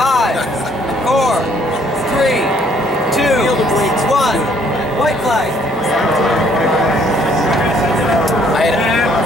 Five, four, three, two, one. White flag. I had,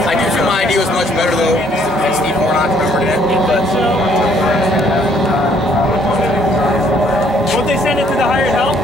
I do feel my idea was much better though. And Steve Warnock remembered it, but Won't they send it to the hired help?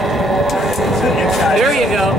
There you go.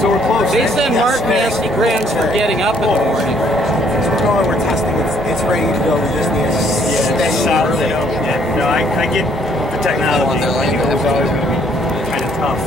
So we're close. They send Yes, Mark yes. nasty grams for getting up in the morning. So we're going, we're testing, it's, it's ready to go. We just need a steady. Solid. Yeah. No, I, I get the technology. I knew it was always going to be kind of tough.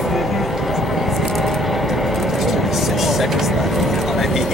six seconds left. You know what I mean?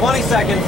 20 seconds.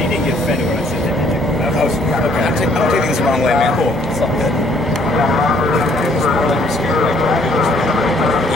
He didn't get offended when I said that. did you? I was, okay, I'm, ta- I'm taking this the wrong way, man. Cool. It's all good.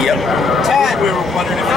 Yep. 10, We were wondering if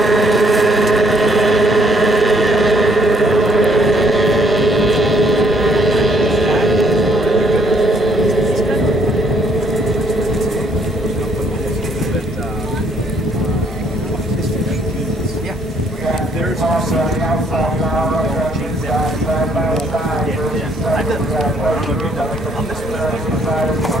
Ik heb het.